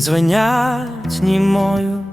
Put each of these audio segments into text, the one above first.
Звенять німою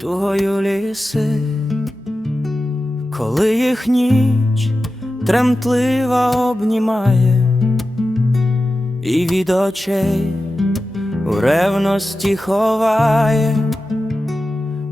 тугою ліси, коли їх ніч тремтлива обнімає, і від очей у ревності ховає,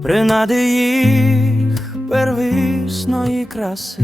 принади їх первісної краси,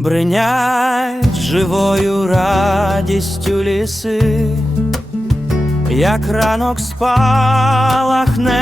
бринять живою радістю ліси як ранок спалахне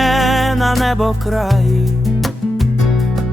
на небо краї,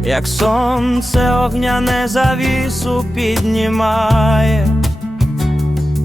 як сонце огняне завісу піднімає,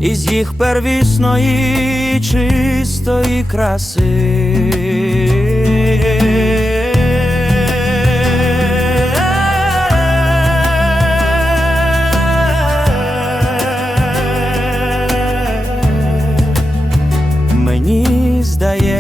із їх первісної чистої краси.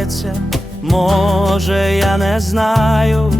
Здається, може, я не знаю,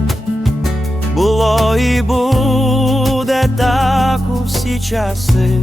було і буде так у всі часи.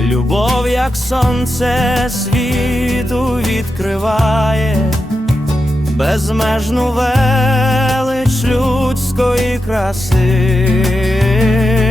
Любов, як сонце світу відкриває, безмежну велич людської І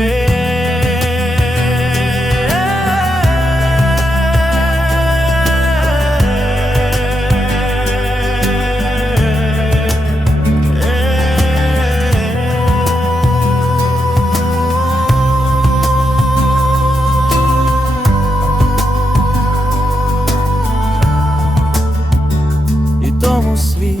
світ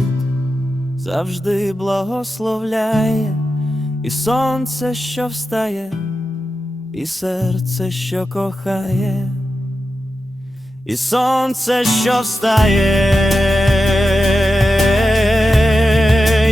завжди благословляє, і сонце, що встає, і серце, що кохає, і сонце, що встає,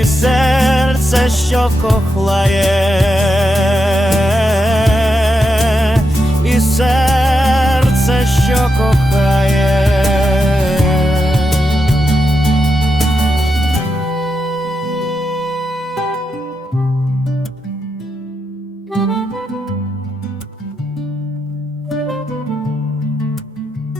і серце, що кохлає.